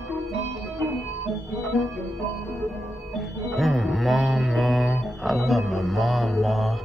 Mm, mama, I love my mama.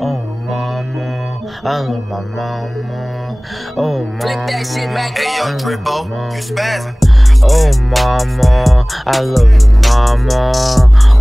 Oh, mama, I love my mama. Oh, mama. Flip that shit back Hey yo, I love my you spazzing. Oh mama, I love you mama.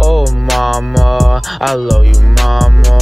Oh mama, I love you mama.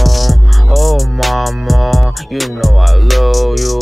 Oh mama, you know I love you.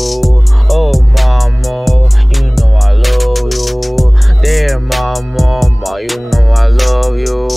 Oh Dear mama, ma, you know I love you.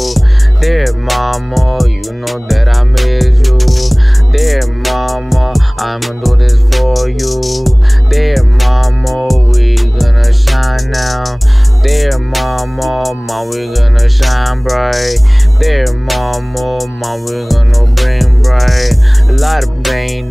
Dear mama, you know that I miss you. Dear mama, I'ma do this for you. Dear mama, we gonna shine now. Dear mama, ma, we gonna shine bright. Dear mama, ma, we gonna bring bright. A lot of pain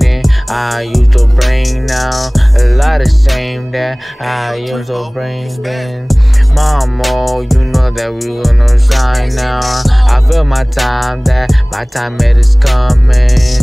I used to bring now. A lot of shame that I used to bring then. Mama, you know that we gonna shine now. I feel my time that my time it is coming.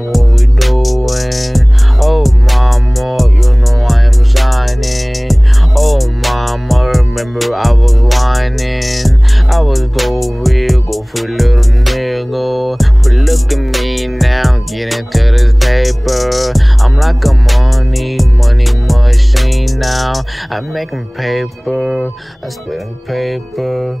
I'm making paper, I'm spitting paper.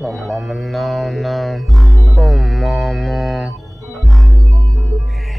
My mama, no, no. Oh, mama.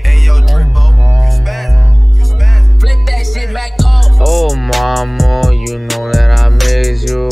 Hey yo, oh, Drippo, you spazzing. You spazzing. Flip that shit back off. Oh mama, you know that I miss you.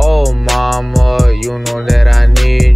Oh mama, you know that I need you.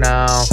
Now.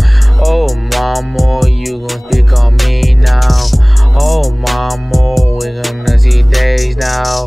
Oh mama, you gon' speak on me now. Oh mama, we gonna see days now.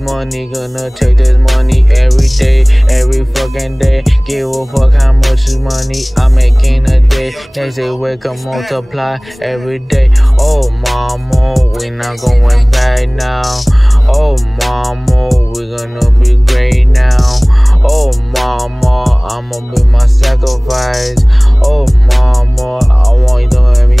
Money, gonna take this money every day, every fucking day. Give a fuck how much is money I'm making a day. They say we can multiply every day. Oh mama, we not going back now. Oh mama, we gonna be great now. Oh mama, I'ma be my sacrifice. Oh mama, I want you to make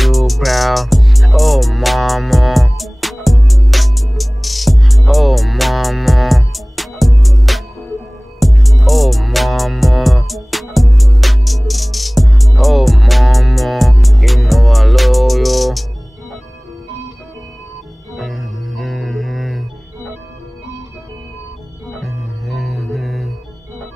you proud. Oh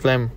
slam